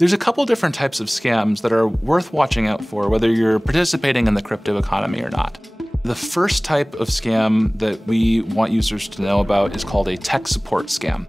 There's a couple different types of scams that are worth watching out for, whether you're participating in the crypto economy or not. The first type of scam that we want users to know about is called a tech support scam.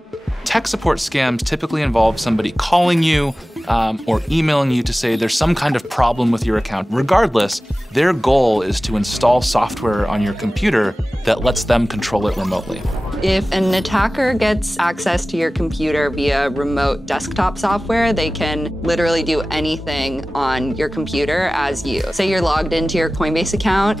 Tech support scams typically involve somebody calling you um, or emailing you to say there's some kind of problem with your account. Regardless, their goal is to install software on your computer that lets them control it remotely. If an attacker gets access to your computer via remote desktop software, they can literally do anything on your computer as you. Say you're logged into your Coinbase account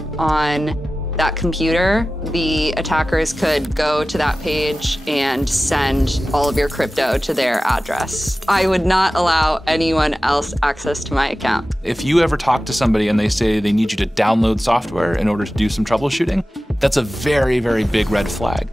on that computer, the attackers could go to that page and send all of your crypto to their address. I would not allow anyone else access to my account. If you ever talk to somebody and they say they need you to download software in order to do some troubleshooting, that's a very, very big red flag.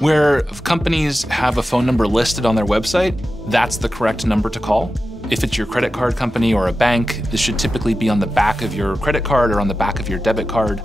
Where companies have a phone number listed on their website, that's the correct number to call. If it's your credit card company or a bank, this should typically be on the back of your credit card or on the back of your debit card.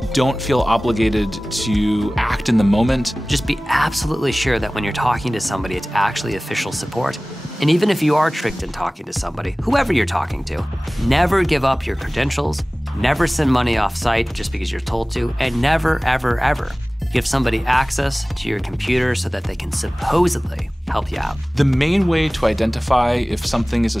Don't feel obligated to act in the moment. Just be absolutely sure that when you're talking to somebody, it's actually official support. And even if you are tricked in talking to somebody, whoever you're talking to, never give up your credentials, never send money off site just because you're told to, and never, ever, ever give somebody access to your computer so that they can supposedly help you out. The main way to identify if something is a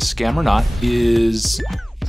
scam or not is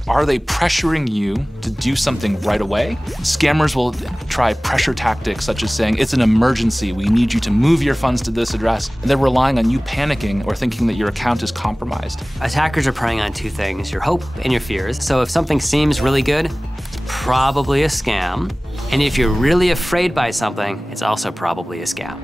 are they pressuring you to do something right away? Scammers will try pressure tactics such as saying, it's an emergency, we need you to move your funds to this address. And they're relying on you panicking or thinking that your account is compromised. Attackers are preying on two things, your hope and your fears. So if something seems really good, it's probably a scam. And if you're really afraid by something, it's also probably a scam.